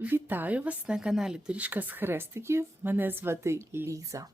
Вітаю вас на каналі Доріжка з Хрестиків. Мене звати Ліза.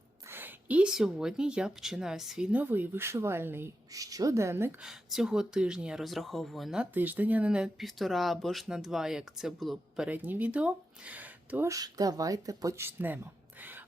І сьогодні я починаю свій новий вишивальний щоденник. Цього тижня я розраховую на тиждень, а не на півтора або ж на два, як це було в попереднє відео. Тож, давайте почнемо.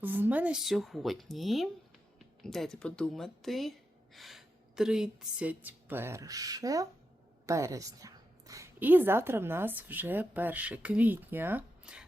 В мене сьогодні, дайте подумати, 31 березня. І завтра в нас вже 1 квітня,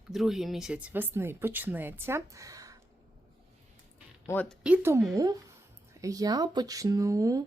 другий місяць весни почнеться. От, і тому я почну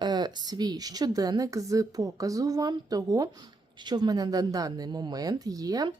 е, свій щоденник з показу вам того, що в мене на даний момент є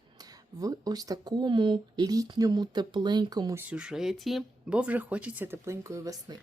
в ось такому літньому тепленькому сюжеті, бо вже хочеться тепленької весни.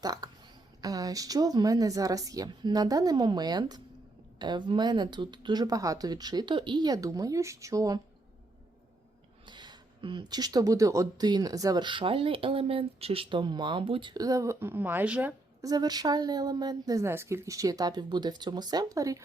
Так, е, що в мене зараз є? На даний момент. Е, В мене тут дуже багато відшито, і я думаю, що чи ж то буде один завершальний елемент, чи ж то, мабуть, зав- майже завершальний елемент. Не знаю, скільки ще етапів буде в цьому семплері.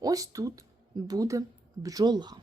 Ось тут буде бджола.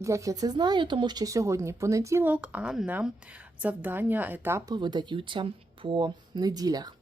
Як я це знаю, тому що сьогодні понеділок, а нам завдання, етапи видаються по неділях.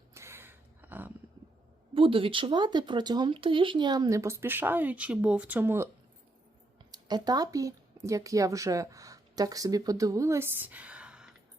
Буду відшивати протягом тижня, не поспішаючи, бо в цьому етапі, як я вже так собі подивилась,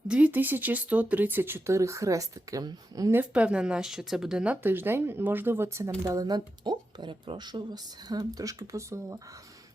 2134 хрестики. Не впевнена, що це буде на тиждень. Можливо, це нам дали на. О, перепрошую вас, трошки посунула.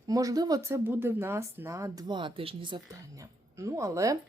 Можливо, це буде в нас на два тижні завдання. Ну, але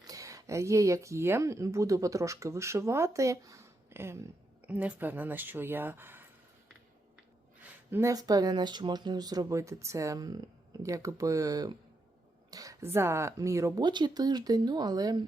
е, є як є. Буду потрошки вишивати. Ем, Не впевнена, що я не впевнена, що можна зробити це якби за мій робочий тиждень, ну але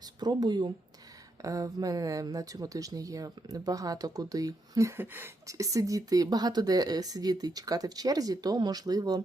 спробую. Е, В мене на цьому тижні є багато куди сидіти, багато де е, сидіти і чекати в черзі, то можливо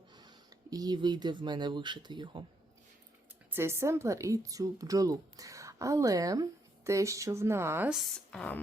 і вийде в мене вишити його. Цей семплер і цю бджолу. Але те, що в нас а,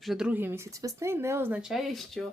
вже другий місяць весни, не означає, що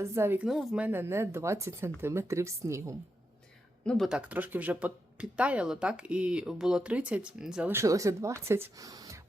за вікном в мене не 20 см снігу. Ну, бо так, трошки вже підтаяло, так, і було 30, залишилося 20.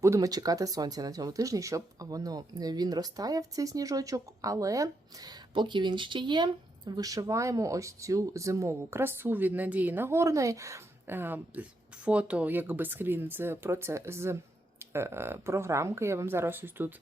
Будемо чекати сонця на цьому тижні, щоб воно він розтаяв цей сніжочок. Але поки він ще є, вишиваємо ось цю зимову красу від Надії Нагорної. Е, Фото, якби скрін з, з е, е, програмки. Я вам зараз ось тут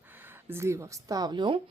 зліва вставлю.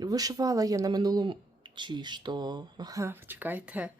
Вишивала я на минулому. Чи то, Ага, чекайте.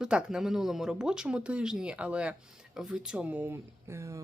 Ну так, на минулому робочому тижні, але в цьому е,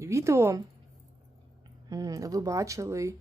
відео ви бачили.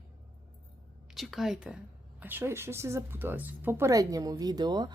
Чекайте, а що, щось я запуталась. В попередньому відео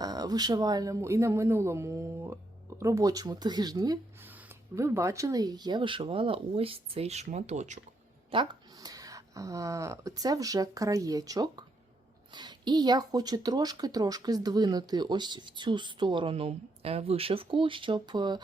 е, вишивальному і на минулому робочому тижні ви бачили, як я вишивала ось цей шматочок. Так? Це вже краєчок. І я хочу трошки-трошки здвинути ось в цю сторону е, вишивку, щоб е,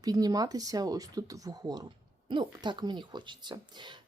підніматися ось тут вгору. Ну, так мені хочеться.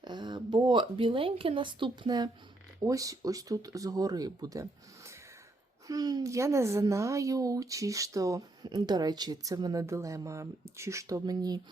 Е, Бо біленьке наступне ось ось тут згори буде. Я не знаю, чи то, до речі, це в мене дилема, чи то мені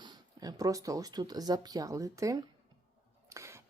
просто ось тут зап'ялити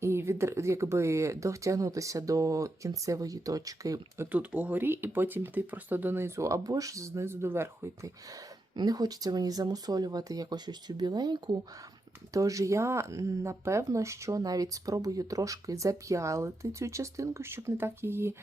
і від, якби дотягнутися до кінцевої точки тут угорі, і потім йти просто донизу, або ж знизу до верху йти. Не хочеться мені замусолювати якось ось цю біленьку. Тож я, напевно, що навіть спробую трошки зап'ялити цю частинку, щоб не так її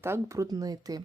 так бруднити.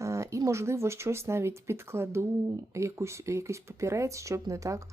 Е, І, можливо, щось навіть підкладу, якусь, якийсь папірець, щоб не так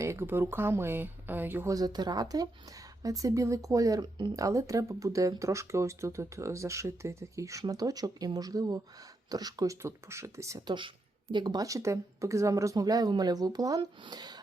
якби, руками е, його затирати, е, цей білий колір. Але треба буде трошки ось тут от зашити такий шматочок і, можливо, трошки ось тут пошитися. Тож, як бачите, поки з вами розмовляю, вимальовую план.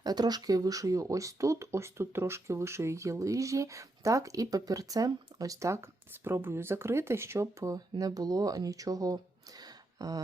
Е, Трошки вишию ось тут, ось тут трошки вишию її лижі. Так, і папірцем ось так спробую закрити, щоб не було нічого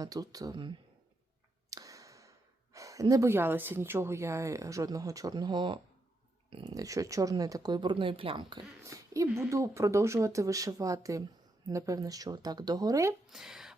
тут. Не боялася нічого я жодного чорного, чорної такої брудної плямки. І буду продовжувати вишивати напевно, що так догори.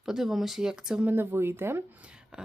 Подивимося, як це в мене вийде.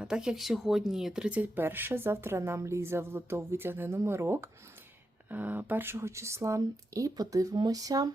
Так як сьогодні 31, завтра нам Ліза в лото витягне номерок а, першого числа. І подивимося,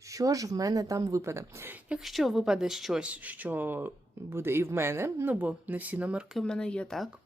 що ж в мене там випаде. Якщо випаде щось, що буде і в мене, ну бо не всі номерки в мене є, так?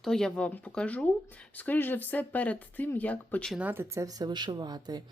То я вам покажу, скоріше все, перед тим, як починати це все вишивати.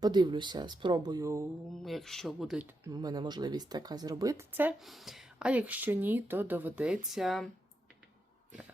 Подивлюся, спробую, якщо буде в мене можливість така зробити це. А якщо ні, то доведеться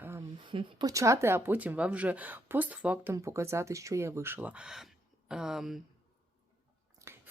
ем, почати, а потім вам вже постфактум показати, що я вишила.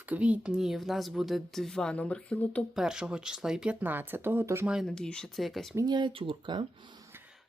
В квітні в нас буде два номерки лото 1 числа і 15-го, тож маю надію, що це якась мініатюрка.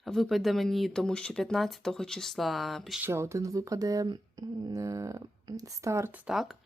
Випаде мені, тому що 15 числа ще один випаде е, старт, так?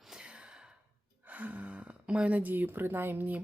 Е, Маю надію, принаймні.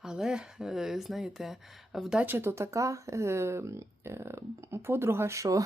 Але, е, знаєте, вдача то така подруга, що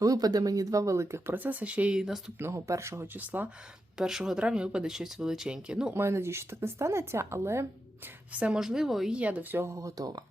випаде мені два великих процеси, ще й наступного 1 числа, 1 травня випаде щось величеньке. Ну, маю надію, що так не станеться, але все можливо, і я до всього готова.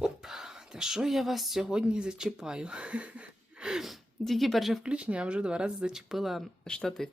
Оп, та що я вас сьогодні зачіпаю? Тільки перше включення, а вже два рази зачепила штатив.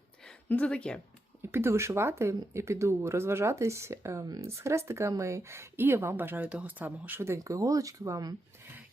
Ну, це таке. Піду вишивати, піду розважатись ем, з хрестиками, і я вам бажаю того самого. Швиденької голочки вам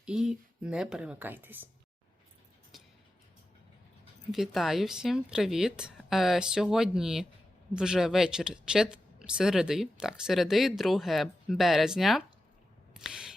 і не перемикайтесь. Вітаю всім, привіт. Е, сьогодні вже вечір середи, так, середи, 2 березня.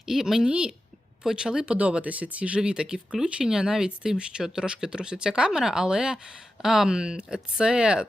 І мені почали подобатися ці живі такі включення, навіть з тим, що трошки труситься камера, але ем, це.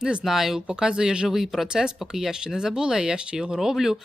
Не знаю, показує живий процес, поки я ще не забула, я ще його роблю.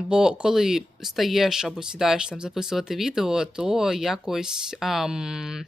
Бо коли стаєш або сідаєш там записувати відео, то якось ам,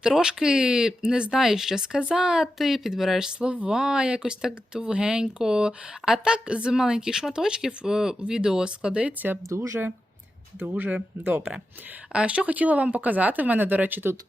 трошки не знаєш, що сказати, підбираєш слова якось так довгенько. А так з маленьких шматочків е, відео складеться дуже дуже добре. А що хотіла вам показати? В мене, до речі, тут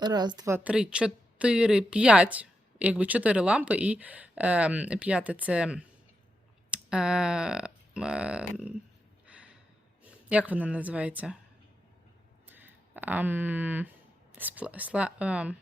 раз, два, три, чотири, п'ять. Якби чотири лампи, і е, п'яте це. Е, е, як вона називається? Ам, спла, сла, е,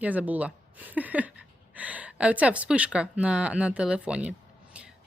я забула. Ця вспишка на, на телефоні.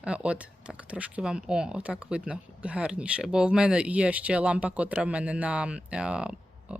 Е, От, так, трошки вам. О, отак видно гарніше. Бо в мене є ще лампа, котра в мене на е,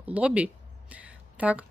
лобі. Так.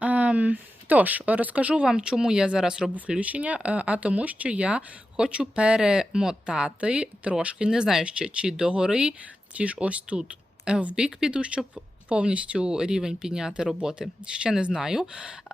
Ем, тож, розкажу вам, чому я зараз роблю включення, е, а тому, що я хочу перемотати трошки, не знаю ще, чи догори, чи ж ось тут е, в бік піду, щоб повністю рівень підняти роботи. Ще не знаю.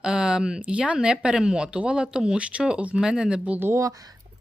Ем, я не перемотувала, тому що в мене не було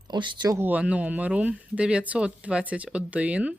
ось цього номеру 921.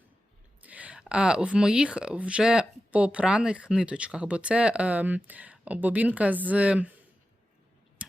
В моїх вже попраних ниточках, бо це ем, бобінка з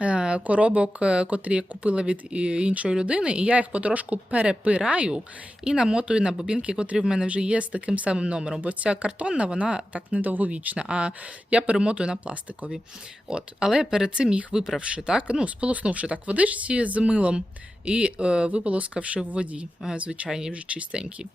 е, коробок, е, котрі я купила від іншої людини, і я їх потрошку перепираю і намотую на бобінки, котрі в мене вже є з таким самим номером. Бо ця картонна, вона так недовговічна, а я перемотую на пластикові. От. Але перед цим їх виправши, так, ну, сполоснувши так водичці з милом і е, виполоскавши в воді, е, звичайній, вже чистенькій.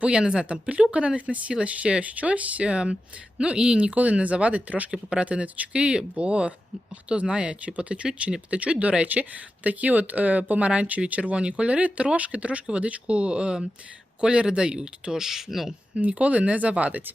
Бо я не знаю, там пилюка на них насіла, ще щось. Е, ну і ніколи не завадить трошки попирати ниточки, бо хто знає, чи потечуть, чи не потечуть. До речі, такі от е, помаранчеві червоні кольори трошки-трошки водичку. Е, Кольори дають, тож ну, ніколи не завадить.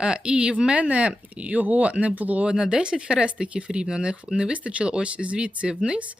Е, і в мене його не було на 10 хрестиків рівно, не, не вистачило ось звідси вниз,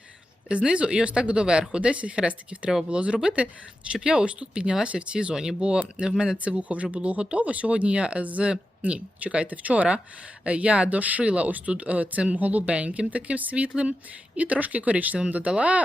знизу і ось так доверху. 10 хрестиків треба було зробити, щоб я ось тут піднялася в цій зоні. Бо в мене це вухо вже було готово. Сьогодні я з. Ні, чекайте, вчора е, я дошила ось тут е, цим голубеньким таким світлим і трошки коричневим додала.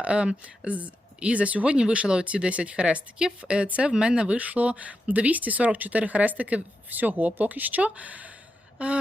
е, І за сьогодні вишила оці 10 хрестиків. Е, Це в мене вийшло 244 хрестики всього поки що.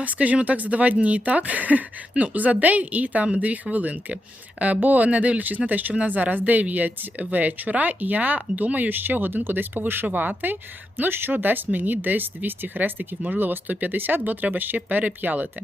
Скажімо так, за два дні, так? Ну, за день і там дві хвилинки. Е, Бо, не дивлячись на те, що в нас зараз 9 вечора, я думаю, ще годинку десь повишивати. Ну, що дасть мені десь 200 хрестиків, можливо, 150, бо треба ще переп'ялити.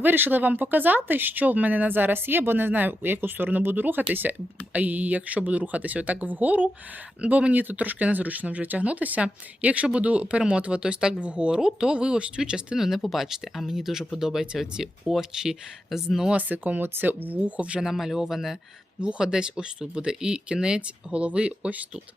Вирішила вам показати, що в мене на зараз є, бо не знаю, в яку сторону буду рухатися. І якщо буду рухатися отак вгору, бо мені тут трошки незручно вже тягнутися. Якщо буду перемотувати ось так вгору, то ви ось цю частину не побачите. А мені дуже подобаються оці очі з носиком, оце вухо вже намальоване. Вухо десь ось тут буде, і кінець голови ось тут.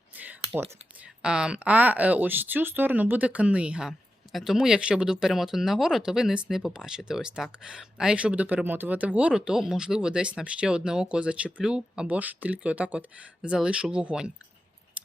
От. А, а е, ось цю сторону буде книга. Е, Тому, якщо буду перемотувати нагору, то ви низ не побачите ось так. А якщо буду перемотувати вгору, то, можливо, десь там ще одне око зачеплю, або ж тільки отак от залишу вогонь.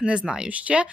Не знаю ще. Е,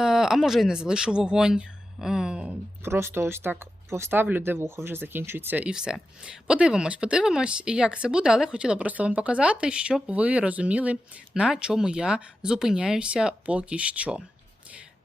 а може і не залишу вогонь. Е, просто ось так поставлю, де вухо вже закінчується, і все. Подивимось, подивимось, як це буде, але хотіла просто вам показати, щоб ви розуміли, на чому я зупиняюся поки що.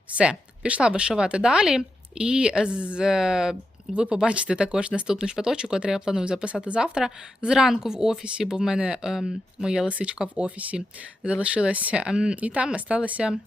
Все, пішла вишивати далі, і з, е, ви побачите також наступний шпаточок, який я планую записати завтра зранку в офісі, бо в мене ем, моя лисичка в офісі залишилася. Ем, і там сталася.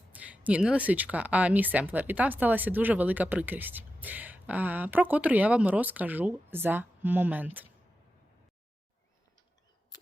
Ні, не лисичка, а мій семплер. І там сталася дуже велика прикрість, е, про котру я вам розкажу за момент.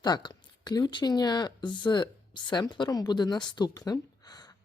Так, включення з семплером буде наступним.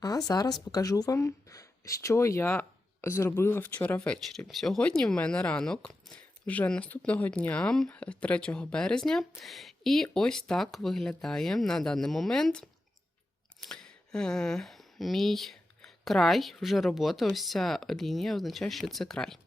А зараз покажу вам, що я зробила вчора ввечері. Сьогодні в мене ранок, вже наступного дня, 3 березня. І ось так виглядає на даний момент е, мій край, вже робота. Ось ця лінія означає, що це край.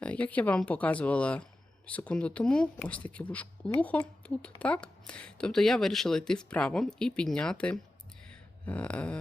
Е, Як я вам показувала секунду тому, ось таке вухо тут, так? Тобто я вирішила йти вправо і підняти е,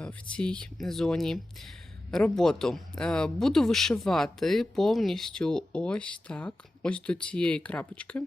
в цій зоні роботу. Е, Буду вишивати повністю ось так, ось до цієї крапочки.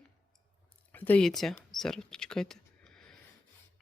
Здається, зараз почекайте.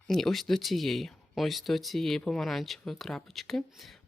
Ні, ось до цієї. Ось до цієї помаранчевої крапочки.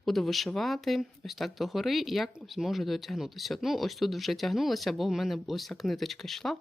Буду вишивати ось так догори, як зможу дотягнутися. Ну, ось тут вже тягнулася, бо в мене ось як ниточка йшла.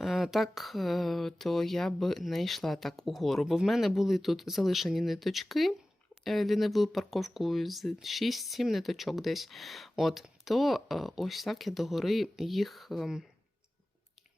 Е, Так, е, то я б не йшла так угору, бо в мене були тут залишені ниточки е, лінивою парковкою з 6-7 ниточок десь. От, то е, ось так я догори їх ем,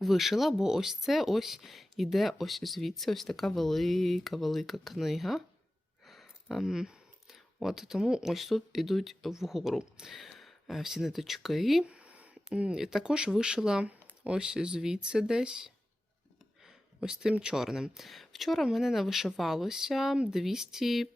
вишила, бо ось це ось іде ось звідси, ось така велика-велика книга. Ем, От, тому ось тут ідуть вгору е, всі ниточки. І також вишила ось звідси десь. Ось тим чорним. Вчора в мене навишивалося 200,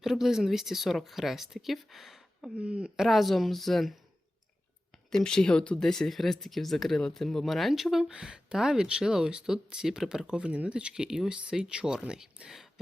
приблизно 240 хрестиків. Разом з тим, що я отут 10 хрестиків закрила тим помаранчевим, та відшила ось тут ці припарковані ниточки і ось цей чорний.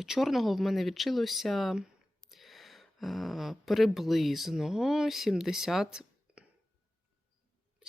Чорного в мене відшилося е, приблизно 70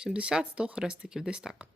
70-100 хрестиків, десь так.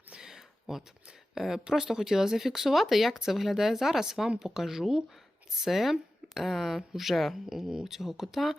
От. Е, Просто хотіла зафіксувати, як це виглядає зараз. Вам покажу це вже у цього кота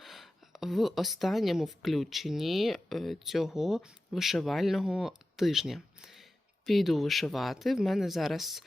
в останньому включенні е, цього вишивального тижня. Піду вишивати. В мене зараз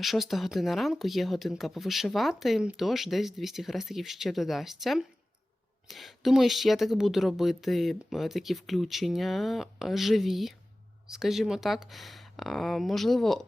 6 година ранку, є годинка повишивати, тож десь 200 хрестиків ще додасться. Думаю, що я так буду робити е, такі включення е, живі, скажімо так. Можливо,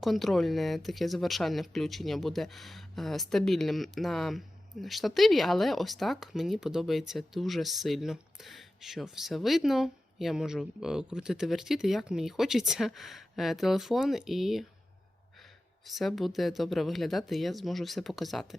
контрольне таке завершальне включення буде е, стабільним на штативі, але ось так мені подобається дуже сильно, що все видно. Я можу е, крутити, вертіти, як мені хочеться е, телефон, і все буде добре виглядати, я зможу все показати.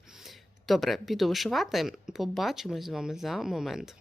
Добре, піду вишивати. Побачимось з вами за момент.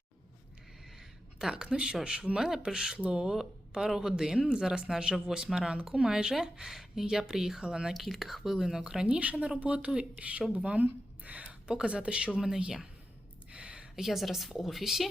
Так, ну що ж, в мене пройшло пару годин. Зараз нас вже восьма ранку майже. Я приїхала на кілька хвилинок раніше на роботу, щоб вам показати, що в мене є. Я зараз в офісі,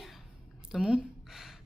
тому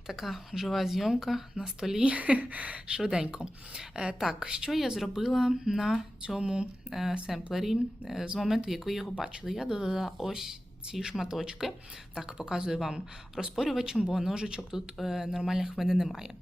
така жива зйомка на столі швиденько. Е, Так, що я зробила на цьому е, семплері е, з моменту, як ви його бачили? Я додала ось ці шматочки. Так, показую вам розпорювачем, бо ножичок тут е, нормальних в мене немає.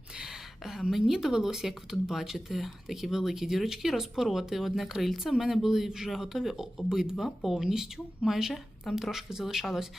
Е, Мені довелося, як ви тут бачите, такі великі дірочки розпороти одне крильце. У мене були вже готові обидва повністю, майже там трошки залишалось.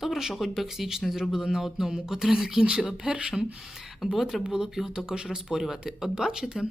Добре, що хоч бексіч не зробили на одному, котре закінчила першим, бо треба було б його також розпорювати. От бачите,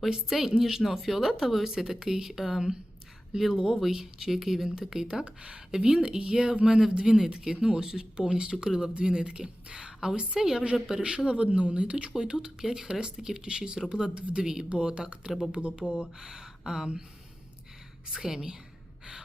ось цей ніжно-фіолетовий, ось цей такий ем, ліловий, чи який він такий, так? Він є в мене в дві нитки. Ну, ось повністю крила в дві нитки. А ось це я вже перешила в одну ниточку, і тут 5 хрестиків чи 6 зробила в дві, бо так треба було по а, схемі.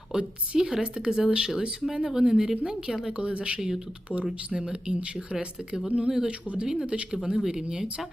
От ці хрестики залишились в мене, вони не рівненькі, але коли зашию тут поруч з ними інші хрестики в одну ниточку, в дві ниточки, вони вирівняються.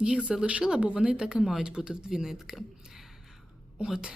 Їх залишила, бо вони так і мають бути в дві нитки. От.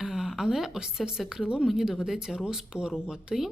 Е, Але ось це все крило мені доведеться розпороти.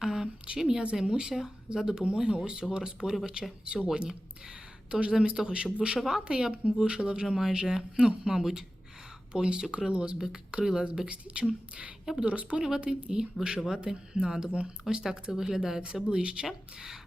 А чим я займуся за допомогою ось цього розпорювача сьогодні. Тож, замість того, щоб вишивати, я вишила вже майже, ну, мабуть, повністю крило з бек, крила з бекстічем. Я буду розпорювати і вишивати надву. Ось так це виглядає все ближче.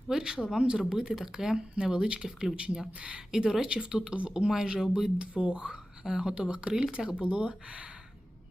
Вирішила вам зробити таке невеличке включення. І, до речі, тут в майже обидвох е, готових крильцях було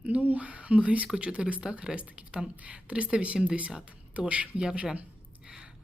ну, близько 400 хрестиків, там 380. Тож я вже,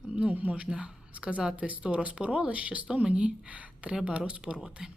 ну, можна сказати, 100 розпорола, ще 100 мені треба розпороти.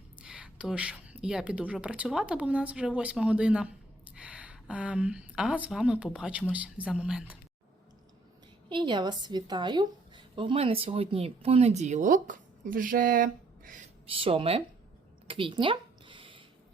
Тож, я піду вже працювати, бо в нас вже 8 година. Ем, А з вами побачимось за момент. І я вас вітаю. В мене сьогодні понеділок, вже 7 квітня.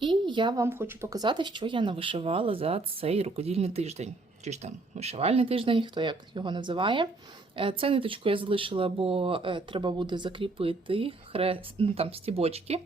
І я вам хочу показати, що я навишивала за цей рукодільний тиждень. Чи ж там вишивальний тиждень, хто як його називає. Е, Це ниточку я залишила, бо е, треба буде закріпити хрест, ну, там стібочки,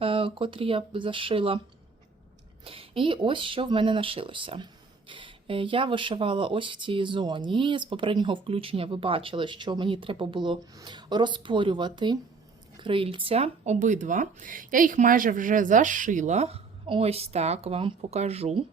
е, котрі я зашила. І ось що в мене нашилося. Я вишивала ось в цій зоні. З попереднього включення ви бачили, що мені треба було розпорювати крильця обидва. Я їх майже вже зашила. Ось так вам покажу.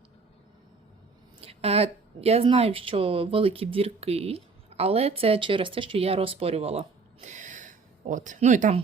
Е, Я знаю, що великі дірки, але це через те, що я розпорювала. От. Ну і там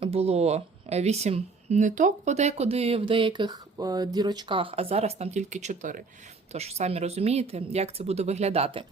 було 8 ниток подекуди в деяких е, дірочках, а зараз там тільки 4. Тож, самі розумієте, як це буде виглядати.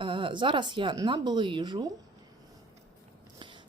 Е, Зараз я наближу,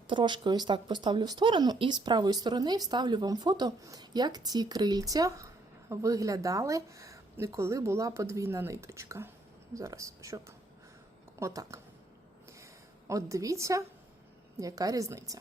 трошки ось так поставлю в сторону, і з правої сторони вставлю вам фото, як ці крильця виглядали, коли була подвійна ниточка. Зараз, щоб отак. От дивіться, яка різниця.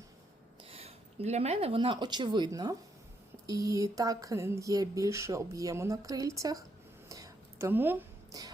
Для мене вона очевидна, і так є більше об'єму на крильцях. Тому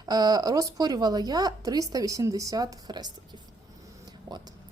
е, розпорювала я 380 хрестиків.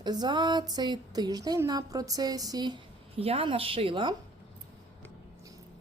За цей тиждень на процесі я нашила.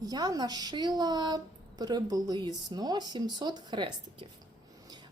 Я нашила приблизно 700 хрестиків.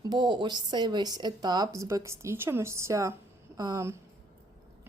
Бо ось цей весь етап з бекстічем, ось ця а,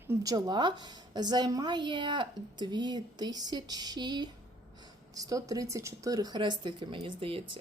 бджола займає 2134 хрестики, мені здається.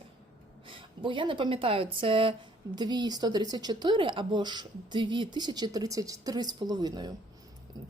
Бо я не пам'ятаю, це 2134 або ж 2033 з половиною.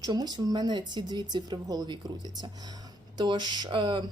Чомусь в мене ці дві цифри в голові крутяться. Тож, е,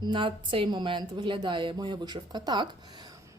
на цей момент виглядає моя вишивка так.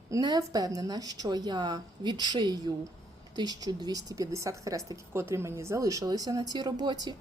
Не впевнена, що я відшию 1250 хрестиків, котрі мені залишилися на цій роботі.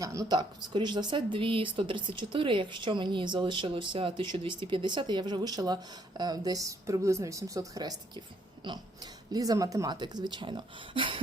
А, ну так, скоріш за все, 2134, якщо мені залишилося 1250, я вже вишила е, десь приблизно 800 хрестиків. Ну, Ліза математик, звичайно.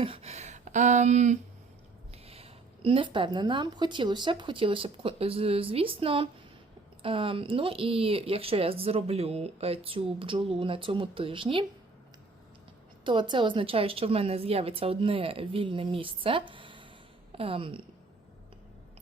Ем, не впевнена. Хотілося б, хотілося б, звісно. Ем, ну і якщо я зроблю е, цю бджолу на цьому тижні, то це означає, що в мене з'явиться одне вільне місце, ем,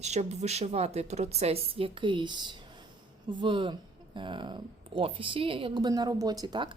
щоб вишивати процес якийсь в е, офісі, якби на роботі, так?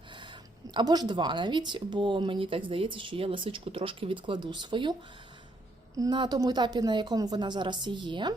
Або ж два навіть, бо мені так здається, що я лисичку трошки відкладу свою на тому етапі, на якому вона зараз і є.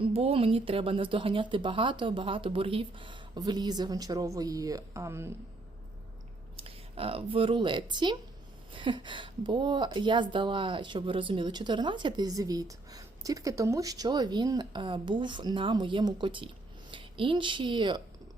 Бо мені треба наздоганяти багато-багато боргів в Лізи Гончарової ам, а, в рулетці. Бо я здала, щоб ви розуміли, 14-й звіт тільки тому, що він е, був на моєму коті. Інші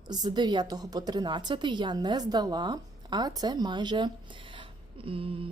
з 9 по 13 я не здала, а це майже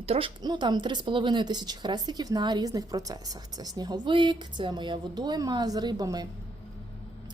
трошки, ну там 3,5 тисячі хрестиків на різних процесах. Це сніговик, це моя водойма з рибами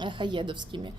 е, хаєдовськими.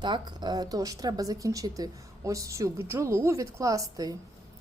Так, е, тож треба закінчити ось цю бджолу, відкласти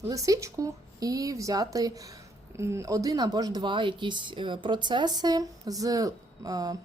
лисичку і взяти один або ж два якісь е, процеси з е,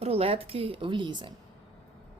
рулетки влізе.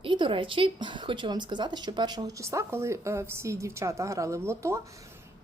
І, до речі, хочу вам сказати, що першого числа, коли е, всі дівчата грали в лото,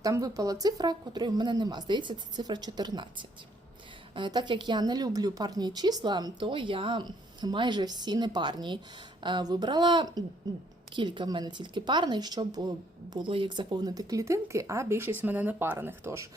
там випала цифра, котрої в мене нема. Здається, це цифра 14. Е, Так як я не люблю парні числа, то я майже всі непарні вибрала. Кілька в мене тільки парних, щоб було як заповнити клітинки, а більшість в мене не парних. Тож,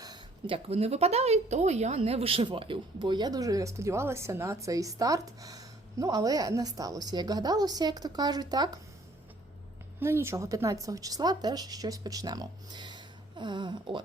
як вони випадають, то я не вишиваю, бо я дуже сподівалася на цей старт. Ну, але не сталося. Як гадалося, як то кажуть, так. Ну нічого, 15 числа теж щось почнемо. Е, от.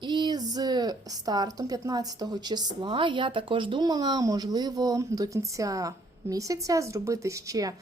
І з стартом 15 числа я також думала, можливо, до кінця місяця зробити ще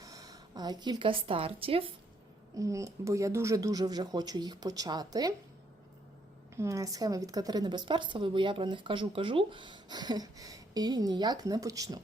кілька стартів, бо я дуже-дуже вже хочу їх почати. Схеми від Катерини Безперстової, бо я про них кажу-кажу і ніяк не почну.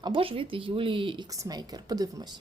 Або ж від Юлії Xmaker. Подивимось.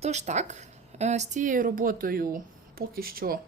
Тож так, е, з цією роботою поки що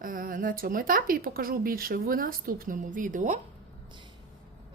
е, на цьому етапі і покажу більше в наступному відео.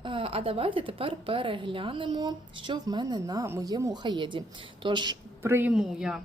Е, А давайте тепер переглянемо, що в мене на моєму хаєді. Тож, прийму я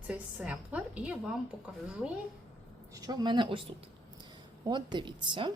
цей семплер і вам покажу, що в мене ось тут. От дивіться.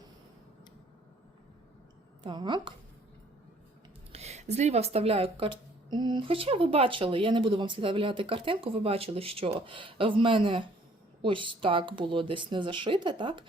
Так. Зліва вставляю картинку. Хоча ви бачили, я не буду вам вставляти картинку, ви бачили, що в мене ось так було десь не зашите, так?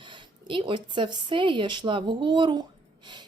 І ось це все я йшла вгору,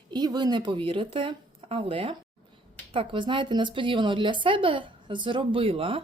і ви не повірите, але, так, ви знаєте, несподівано для себе зробила.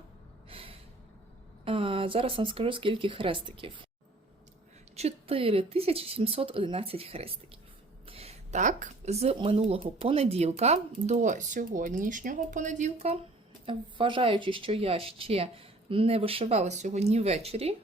А, зараз вам скажу, скільки хрестиків. 4711 хрестиків. Так, з минулого понеділка до сьогоднішнього понеділка, вважаючи, що я ще не вишивала сьогодні ввечері,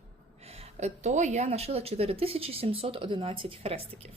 то я нашила 4711 хрестиків.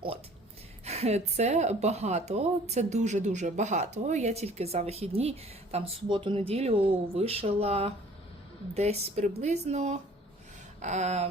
От. Це багато, це дуже-дуже багато. Я тільки за вихідні, там суботу-неділю вишила десь приблизно. е,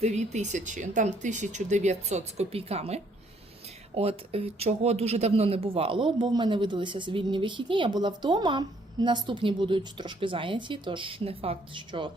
2000, там 1900 з копійками. От, е, чого дуже давно не бувало, бо в мене видалися вільні вихідні, я була вдома. Наступні будуть трошки зайняті, тож не факт, що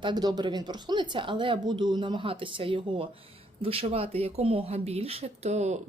так добре він просунеться, але я буду намагатися його вишивати якомога більше. То,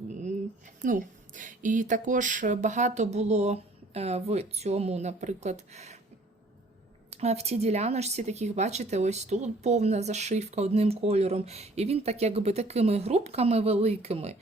ну, і також багато було е, в цьому, наприклад, В цій діляночці таких, бачите, ось тут повна зашивка одним кольором, і він так якби такими групками великими.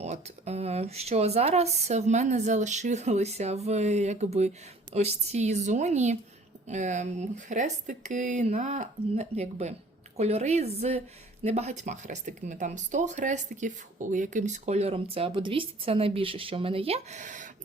От, е, Що зараз в мене залишилися в якби, ось цій зоні ем, хрестики на, якби, кольори з небагатьма хрестиками. Там 100 хрестиків якимось кольором, це або 200 це найбільше, що в мене є.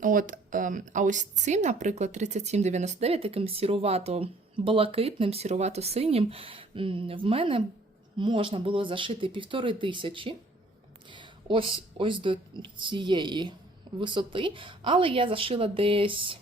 От, ем, а ось цим, наприклад, 3799, таким сірувато-блакитним, сірувато-синім, в мене можна було зашити півтори тисячі. Ось, ось до цієї висоти. Але я зашила десь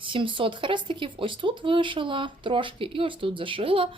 700 хрестиків, ось тут вишила трошки, і ось тут зашила.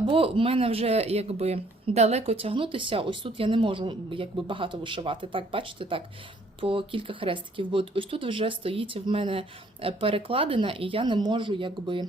Бо в мене вже якби далеко тягнутися, ось тут я не можу якби багато вишивати. Так, бачите, так, по кілька хрестиків. Бо ось тут вже стоїть в мене е, перекладина, і я не можу якби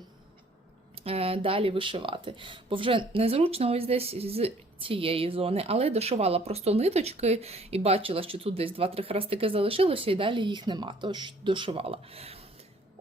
е, далі вишивати. Бо вже незручно ось десь з цієї зони, але дошивала просто ниточки і бачила, що тут десь 2-3 хрестики залишилося, і далі їх нема, тож дошивала.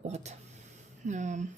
От. Ем,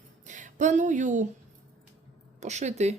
Планую пошити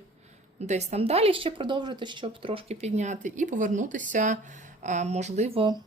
десь там далі ще продовжити, щоб трошки підняти, і повернутися, е, можливо,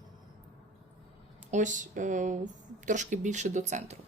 ось е, трошки більше до центру.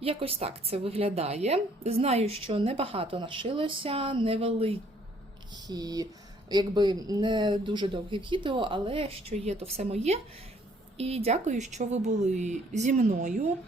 Якось так це виглядає. Знаю, що небагато нашилося, невеликий такі, якби не дуже довге відео, але що є, то все моє. І дякую, що ви були зі мною.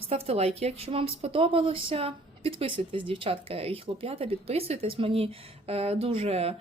Ставте лайки, якщо вам сподобалося. Підписуйтесь, дівчатка і хлоп'ята, підписуйтесь. Мені е, дуже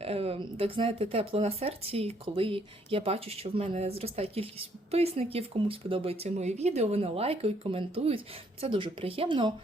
е, так знаєте, тепло на серці, коли я бачу, що в мене зростає кількість підписників, комусь подобаються мої відео, вони лайкають, коментують. Це дуже приємно.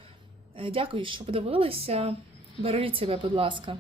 Е, Дякую, що подивилися. Бережіть себе, будь ласка.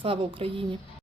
Слава Україні!